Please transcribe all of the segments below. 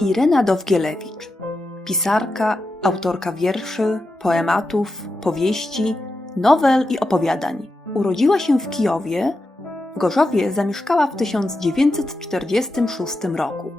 Irena Dowgielewicz, pisarka, autorka wierszy, poematów, powieści, nowel i opowiadań. Urodziła się w Kijowie, w Gorzowie zamieszkała w 1946 roku.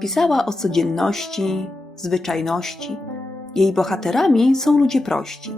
Pisała o codzienności, zwyczajności. Jej bohaterami są ludzie prości.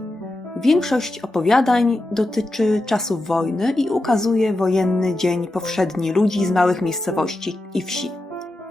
Większość opowiadań dotyczy czasów wojny i ukazuje wojenny dzień powszedni ludzi z małych miejscowości i wsi.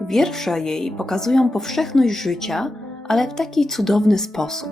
Wiersze jej pokazują powszechność życia, ale w taki cudowny sposób.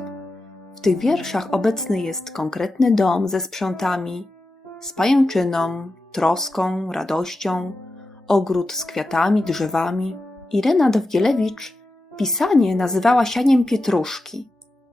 W tych wierszach obecny jest konkretny dom ze sprzętami, z pajęczyną, troską, radością, ogród z kwiatami, drzewami. Irena Dowgielewicz pisanie nazywała sianiem pietruszki.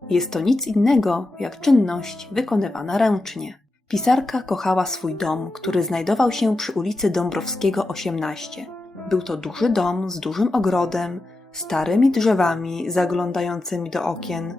Jest to nic innego jak czynność wykonywana ręcznie. Pisarka kochała swój dom, który znajdował się przy ulicy Dąbrowskiego 18. Był to duży dom z dużym ogrodem, starymi drzewami zaglądającymi do okien.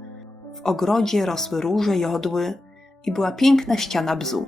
W ogrodzie rosły róże jodły i była piękna ściana bzu.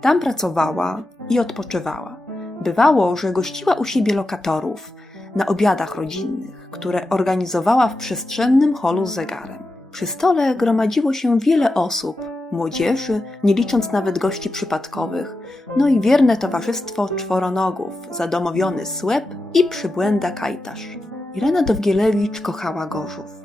Tam pracowała i odpoczywała. Bywało, że gościła u siebie lokatorów na obiadach rodzinnych, które organizowała w przestrzennym holu z zegarem. Przy stole gromadziło się wiele osób, młodzieży, nie licząc nawet gości przypadkowych, no i wierne towarzystwo czworonogów, zadomowiony słep i przybłęda kajtasz. Irena Dowgielewicz kochała Gorzów.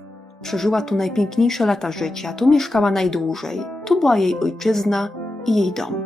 Przeżyła tu najpiękniejsze lata życia, tu mieszkała najdłużej, tu była jej ojczyzna i jej dom.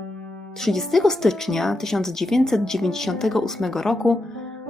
30 stycznia 1998 roku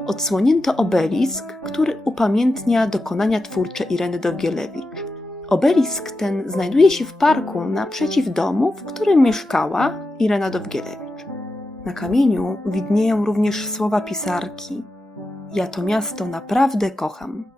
odsłonięto obelisk, który upamiętnia dokonania twórcze Ireny Dowgielewicz. Obelisk ten znajduje się w parku naprzeciw domu, w którym mieszkała Irena Dowgielewicz. Na kamieniu widnieją również słowa pisarki: Ja to miasto naprawdę kocham.